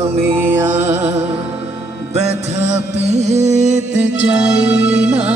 আমি ব্যথা পেতে চাই না।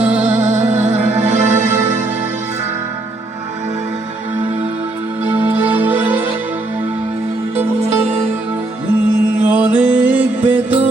অনেক বেদনা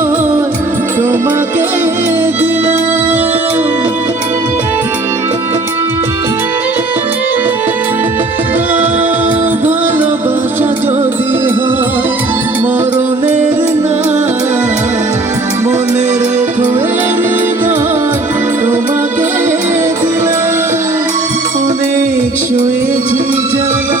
শুয়েছি জানা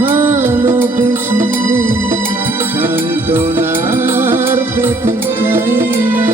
ভালোবেসে সান্ত্বনার পেতে চাই না।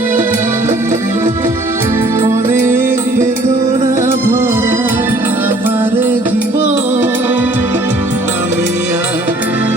অনেক বেদনা ভরা আমার জীবন। আমি আর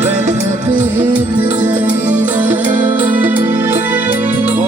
ব্যথা পেতে চাই না।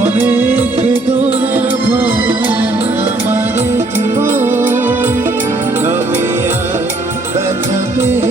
অনেক বেদনা সাথে